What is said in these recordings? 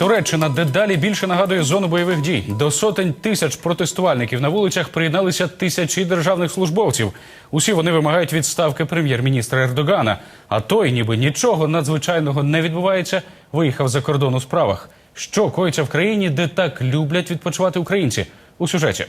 Туреччина дедалі більше нагадує зону бойових дій. До сотень тисяч протестувальників на вулицях приєдналися тисячі державних службовців. Усі вони вимагають відставки прем'єр-міністра Ердогана. А той, ніби нічого надзвичайного не відбувається, виїхав за кордон у справах. Що коїться в країні, де так люблять відпочивати українці? У сюжеті.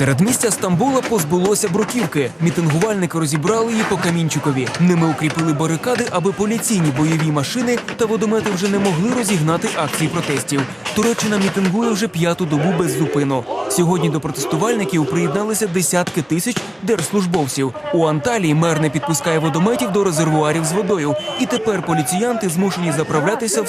Середмістя Стамбула позбулося бруківки. Мітингувальники розібрали її по Камінчукові. Ними укріпили барикади, аби поліційні бойові машини та водомети вже не могли розігнати акції протестів. Туреччина мітингує вже п'яту добу без зупину. Сьогодні до протестувальників приєдналися десятки тисяч держслужбовців. У Анталії мер не підпускає водометів до резервуарів з водою. І тепер поліціянти змушені заправлятися в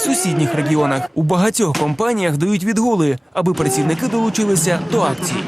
сусідніх регіонах. У багатьох компаніях дають відгули, аби працівники долучилися до акції.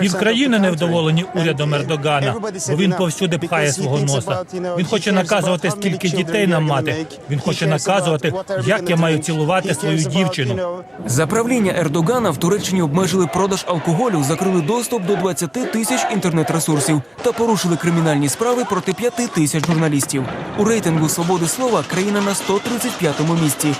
Півкраїни невдоволені урядом Ердогана, бо він повсюди пхає свого носа. Він хоче наказувати, скільки дітей нам мати. Він хоче наказувати, як я маю цілувати свою дівчину. За правління Ердогана в Туреччині обмежили продаж алкоголю, закрили доступ до 20 тисяч інтернет-ресурсів та порушили кримінальні справи проти 5 тисяч журналістів. У рейтингу свободи слова країна на 135-му місці,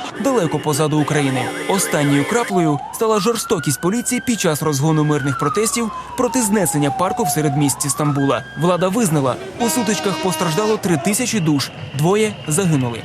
далеко позаду України. Останньою краплею стала жорстокість поліції під час розгону мирних протестів проти знесення парку в середмісті Стамбула. Влада визнала, у сутичках постраждало 3 тисячі душ, двоє загинули.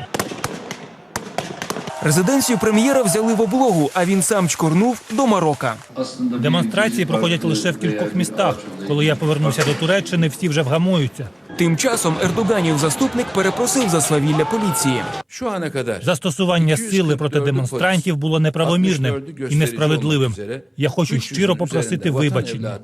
Резиденцію прем'єра взяли в облогу, а він сам чкурнув до Марока. Демонстрації проходять лише в кількох містах. Коли я повернуся до Туреччини, всі вже вгамуються. Тим часом Ердоганів заступник перепросив за свавілля поліції. Kadar Застосування сили проти демонстрантів було неправомірним і несправедливим. Я хочу щиро попросити вибачення.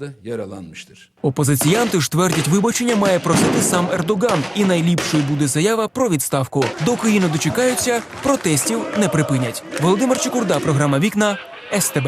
Опозиціянти ж твердять, вибачення має просити сам Ердоган, і найліпшою буде заява про відставку. Доки її не дочекаються, протестів не припинять. Володимир Чекурда, програма Вікна СТБ.